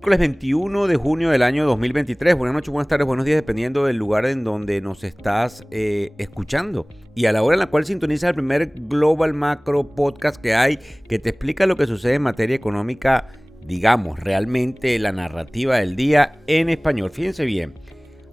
Miércoles 21 de junio del año 2023. Buenas noches, buenas tardes, buenos días, dependiendo del lugar en donde nos estás eh, escuchando. Y a la hora en la cual sintoniza el primer Global Macro Podcast que hay, que te explica lo que sucede en materia económica, digamos, realmente la narrativa del día en español. Fíjense bien.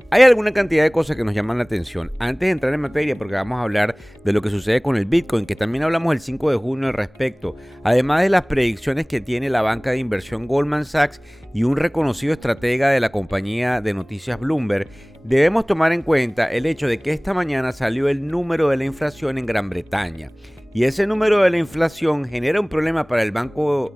Hay alguna cantidad de cosas que nos llaman la atención. Antes de entrar en materia, porque vamos a hablar de lo que sucede con el Bitcoin, que también hablamos el 5 de junio al respecto, además de las predicciones que tiene la banca de inversión Goldman Sachs y un reconocido estratega de la compañía de noticias Bloomberg, debemos tomar en cuenta el hecho de que esta mañana salió el número de la inflación en Gran Bretaña. Y ese número de la inflación genera un problema para el banco,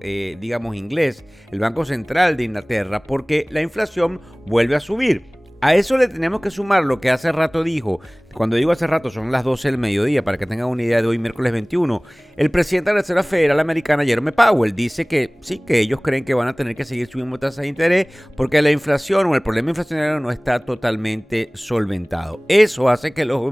eh, digamos, inglés, el Banco Central de Inglaterra, porque la inflación vuelve a subir. A eso le tenemos que sumar lo que hace rato dijo, cuando digo hace rato son las 12 del mediodía, para que tengan una idea de hoy, miércoles 21, el presidente de la Reserva Federal Americana, Jerome Powell, dice que sí, que ellos creen que van a tener que seguir subiendo tasas de interés porque la inflación o el problema inflacionario no está totalmente solventado. Eso hace que los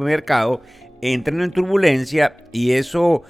mercados entren en turbulencia y eso...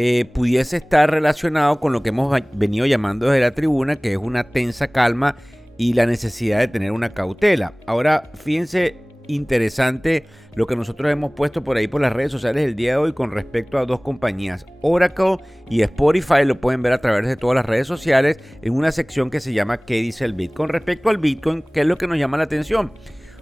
Eh, pudiese estar relacionado con lo que hemos venido llamando desde la tribuna, que es una tensa calma y la necesidad de tener una cautela. Ahora, fíjense, interesante lo que nosotros hemos puesto por ahí por las redes sociales el día de hoy con respecto a dos compañías, Oracle y Spotify, lo pueden ver a través de todas las redes sociales en una sección que se llama ¿Qué dice el Bitcoin? Con respecto al Bitcoin, ¿qué es lo que nos llama la atención?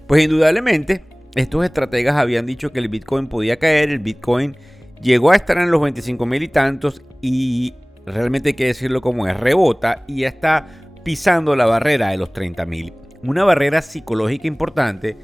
Pues indudablemente, estos estrategas habían dicho que el Bitcoin podía caer, el Bitcoin llegó a estar en los 25 mil y tantos y realmente hay que decirlo como es, rebota y ya está pisando la barrera de los 30.000. Una barrera psicológica importante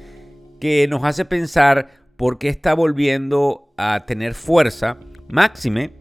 que nos hace pensar por qué está volviendo a tener fuerza, máxime,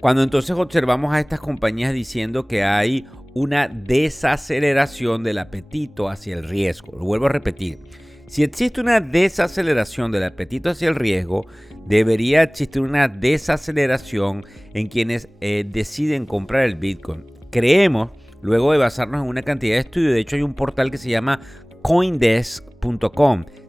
cuando entonces observamos a estas compañías diciendo que hay una desaceleración del apetito hacia el riesgo. Lo vuelvo a repetir. Si existe una desaceleración del apetito hacia el riesgo, debería existir una desaceleración en quienes eh, deciden comprar el Bitcoin. Creemos luego de basarnos en una cantidad de estudios. De hecho, hay un portal que se llama coindesk.com,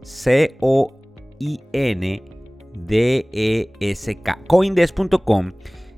C-O-I-N-D-E-S-K, coindesk.com,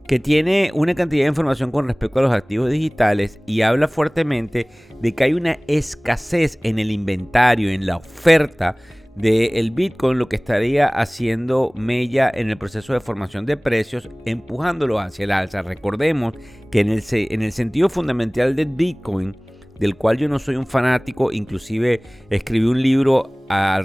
que tiene una cantidad de información con respecto a los activos digitales y habla fuertemente de que hay una escasez en el inventario, en la oferta del Bitcoin, lo que estaría haciendo mella en el proceso de formación de precios, empujándolo hacia el alza. Recordemos que en el, en el sentido fundamental del Bitcoin, del cual yo no soy un fanático, inclusive escribí un libro al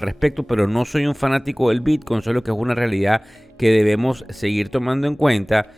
respecto, pero no soy un fanático del Bitcoin, solo que es una realidad que debemos seguir tomando en cuenta.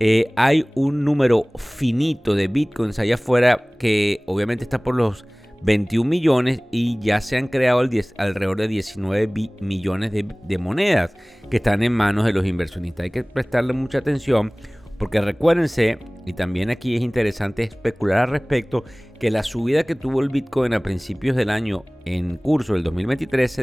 Eh, hay un número finito de Bitcoins allá afuera que obviamente está por los 21 millones y ya se han creado alrededor de 19 millones de, monedas que están en manos de los inversionistas. Hay que prestarle mucha atención porque recuérdense, y también aquí es interesante especular al respecto, que la subida que tuvo el Bitcoin a principios del año en curso del 2023 se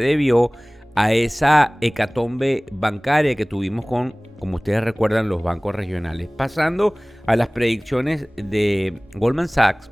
debió a esa hecatombe bancaria que tuvimos con, como ustedes recuerdan, los bancos regionales. Pasando a las predicciones de Goldman Sachs,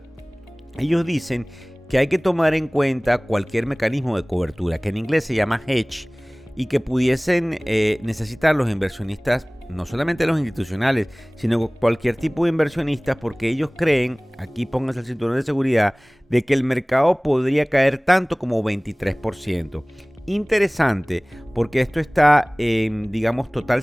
ellos dicen que hay que tomar en cuenta cualquier mecanismo de cobertura, que en inglés se llama hedge, y que pudiesen eh, necesitar los inversionistas, no solamente los institucionales, sino cualquier tipo de inversionistas, porque ellos creen, aquí pónganse el cinturón de seguridad, de que el mercado podría caer tanto como 23%. Interesante, porque esto está en, digamos, total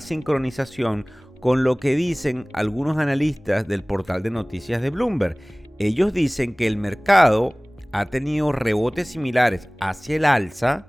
sincronización con lo que dicen algunos analistas del portal de noticias de Bloomberg. Ellos dicen que el mercado ha tenido rebotes similares hacia el alza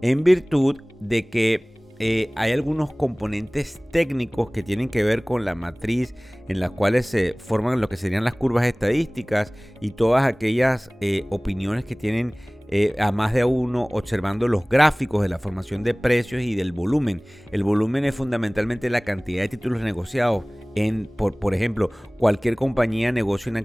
en virtud de que eh, hay algunos componentes técnicos que tienen que ver con la matriz en las cuales se forman lo que serían las curvas estadísticas y todas aquellas eh, opiniones que tienen eh, a más de uno observando los gráficos de la formación de precios y del volumen. El volumen es fundamentalmente la cantidad de títulos negociados en, por, ejemplo, cualquier compañía negocia una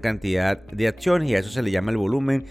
cantidad de acciones y a eso se le llama el volumen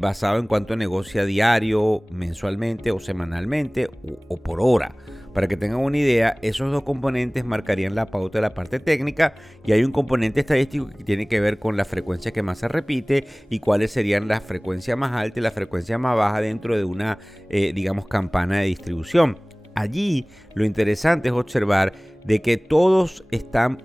basado en cuánto negocia diario, mensualmente o semanalmente o, por hora. Para que tengan una idea, esos dos componentes marcarían la pauta de la parte técnica y hay un componente estadístico que tiene que ver con la frecuencia que más se repite y cuáles serían la frecuencia más alta y la frecuencia más baja dentro de una, eh, digamos, campana de distribución. Allí lo interesante es observar de que todos están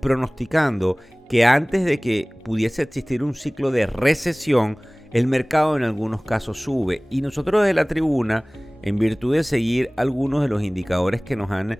pronosticando que antes de que pudiese existir un ciclo de recesión, el mercado en algunos casos sube. Y nosotros desde la tribuna, en virtud de seguir algunos de los indicadores que nos han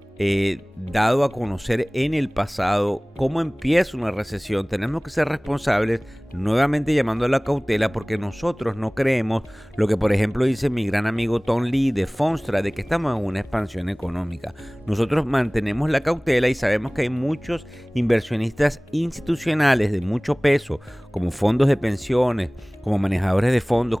eh, dado a conocer en el pasado cómo empieza una recesión, tenemos que ser responsables, nuevamente llamando a la cautela, porque nosotros no creemos lo que, por ejemplo, dice mi gran amigo Tom Lee de Fonstra, de que estamos en una expansión económica. Nosotros mantenemos la cautela y sabemos que hay muchos inversionistas institucionales de mucho peso, como fondos de pensiones, como manejadores de fondos,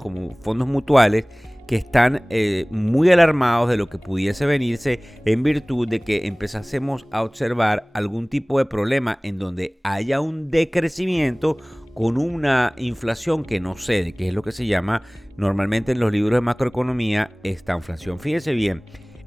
como fondos mutuales, que están eh, muy alarmados de lo que pudiese venirse en virtud de que empezásemos a observar algún tipo de problema en donde haya un decrecimiento con una inflación que no cede, que es lo que se llama normalmente en los libros de macroeconomía esta inflación. Fíjese bien,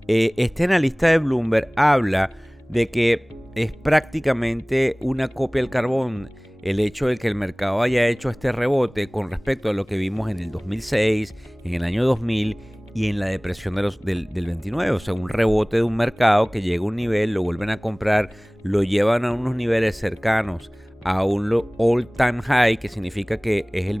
eh, este analista de Bloomberg habla de que es prácticamente una copia del carbón el hecho de que el mercado haya hecho este rebote con respecto a lo que vimos en el 2006, en el año 2000 y en la depresión de del, 29. O sea, un rebote de un mercado que llega a un nivel, lo vuelven a comprar, lo llevan a unos niveles cercanos a un all-time high, que significa que es el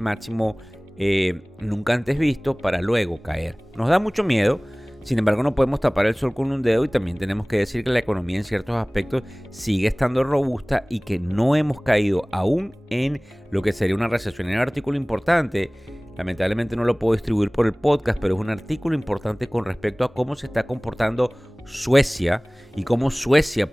máximo eh, nunca antes visto, para luego caer. Nos da mucho miedo sin embargo, no podemos tapar el sol con un dedo y también tenemos que decir que la economía en ciertos aspectos sigue estando robusta y que no hemos caído aún en lo que sería una recesión. En un artículo importante Lamentablemente no lo puedo distribuir por el podcast, pero es un artículo importante con respecto a cómo se está comportando Suecia y cómo Suecia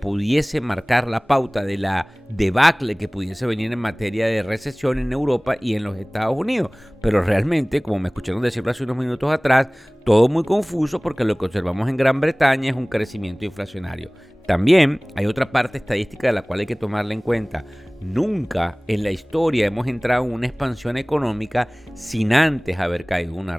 pudiese marcar la pauta de la debacle que pudiese venir en materia de recesión en Europa y en los Estados Unidos. Pero realmente, como me escucharon decirlo hace unos minutos atrás, todo muy confuso porque lo que observamos en Gran Bretaña es un crecimiento inflacionario. También hay otra parte estadística de la cual hay que tomarla en cuenta. Nunca en la historia hemos entrado en una expansión económica sin antes haber caído en una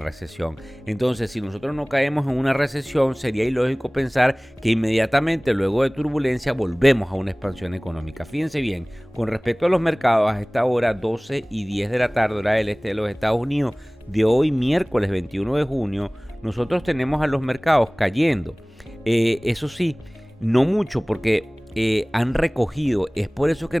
recesión. Entonces, si nosotros no caemos en una recesión, sería ilógico pensar que inmediatamente luego de turbulencia volvemos a una expansión económica. Fíjense bien, con respecto a los mercados, a esta hora 12 y 10 de la tarde, hora del este de los Estados Unidos, de hoy miércoles 21 de junio, nosotros tenemos a los mercados cayendo. Eh, eso sí, no mucho porque eh, han recogido. Es por eso que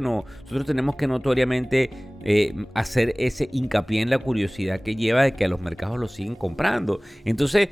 no, nosotros tenemos que notoriamente eh, hacer ese hincapié en la curiosidad que lleva de que a los mercados lo siguen comprando. Entonces,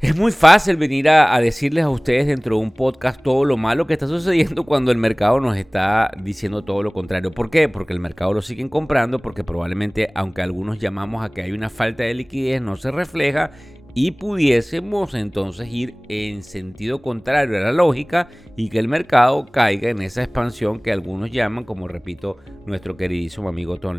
es muy fácil venir a, decirles a ustedes dentro de un podcast todo lo malo que está sucediendo cuando el mercado nos está diciendo todo lo contrario. ¿Por qué? Porque el mercado lo siguen comprando, porque probablemente, aunque algunos llamamos a que hay una falta de liquidez, no se refleja y pudiésemos entonces ir en sentido contrario a la lógica y que el mercado caiga en esa expansión que algunos llaman, como repito, nuestro queridísimo amigo Tom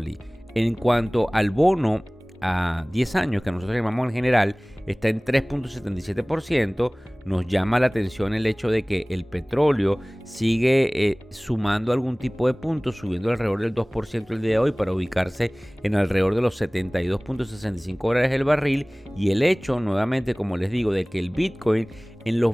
Lee. En cuanto al bono a 10 años, que nosotros llamamos en general, está en 3.77%. Nos llama la atención el hecho de que el petróleo sigue eh, sumando algún tipo de puntos, subiendo alrededor del 2% el día de hoy para ubicarse en alrededor de los 72.65 dólares el barril. Y el hecho, nuevamente, como les digo, de que el Bitcoin en los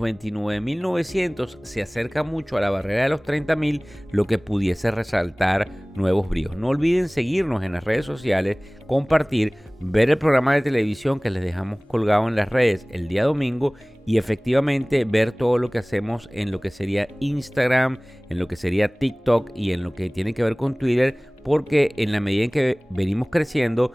29.900 se acerca mucho a la barrera de los 30.000, lo que pudiese resaltar nuevos bríos. No olviden seguirnos en las redes sociales, compartir, ver el programa de televisión que les dejamos colgado en las redes el día domingo y efectivamente ver todo lo que hacemos en lo que sería Instagram, en lo que sería TikTok y en lo que tiene que ver con Twitter porque en la medida en que venimos creciendo,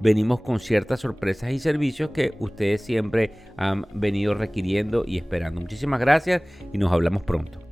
venimos con ciertas sorpresas y servicios que ustedes siempre han venido requiriendo y esperando. Muchísimas gracias y nos hablamos pronto.